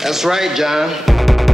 That's right, John.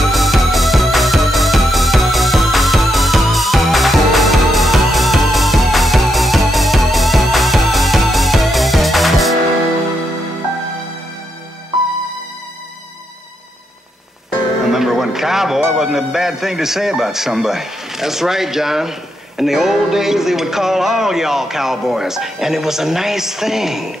Thing to say about somebody. That's right, John. In the old days, they would call all y'all cowboys, and it was a nice thing.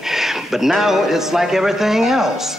But now it's like everything else.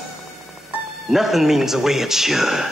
Nothing means the way it should.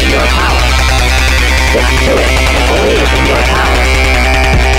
Your power. Stick to it and believe in your power.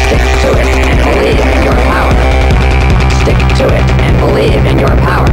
Stick to it and believe in your power. Stick to it and believe in your power.